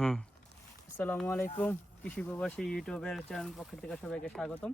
আসসালামু আলাইকুম, কৃষি প্রবাসী ইউটিউবের চ্যানেল পক্ষ থেকে সবাইকে স্বাগতম।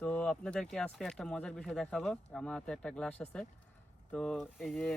তো আপনাদেরকে আজকে একটা মজার বিষয় দেখাবো। আমার হাতে একটা গ্লাস আছে। তো এই যে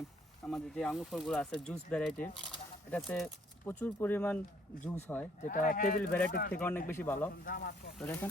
আমাদের যে আঙুর ফলগুলো আছে জুস ভ্যারাইটির এটাতে প্রচুর পরিমাণ জুস হয়, যেটা টেবিল ভ্যারাইটির থেকে অনেক বেশি ভালো। তো দেখেন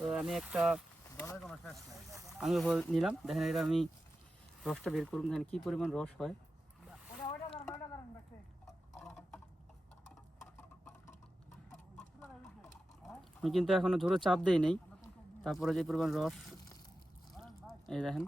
তো আমি একটা আঙুর ফল নিলাম। দেখেন এটা আমি রসটা বের করুন দেখেন কী পরিমাণ রস হয়। আমি কিন্তু এখনও ধরো চাপ দেই নেই। তারপরে যে পরিমাণ রস, এই দেখেন।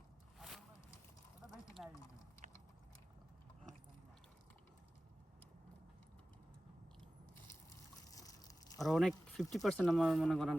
আরও অনেক ফিফটি পার্সেন্ট আমার মনে করেন।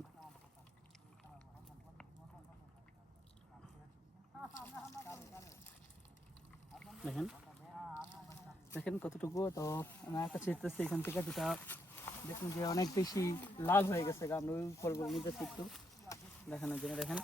দেখেন। দেখেন কতটুকু, তো আমি একটা ছিটতেছি এখান থেকে যেটা দেখুন যে অনেক বেশি লাল হয়ে গেছে আমরা ওই ফলগুলো নিতেছি একটু। দেখানোর জন্য দেখেন।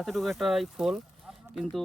এতটুকু একটা ফল, কিন্তু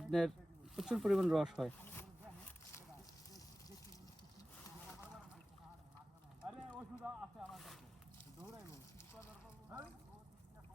আপনার প্রচুর পরিমাণ রস হয়।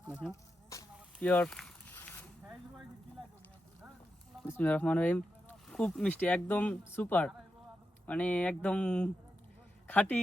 দেখেন পিওর রহমান রহিম। খুব মিষ্টি, একদম সুপার। মানে একদম খাঁটি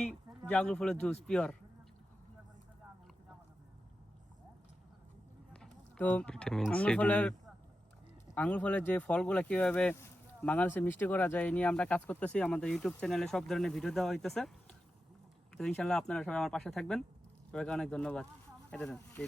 যে ফুলের জুস পিওর। তো আঙুর ফলের আঙুর ফলের যে ফলগুলো কীভাবে বাংলাদেশে মিষ্টি করা যায় এই নিয়ে আমরা কাজ করতেছি। আমাদের ইউটিউব চ্যানেলে সব ধরনের ভিডিও দেওয়া হইতেছে। তো ইনশাল্লাহ আপনারা সবাই আমার পাশে থাকবেন। সবাইকে অনেক ধন্যবাদ। এটা দেন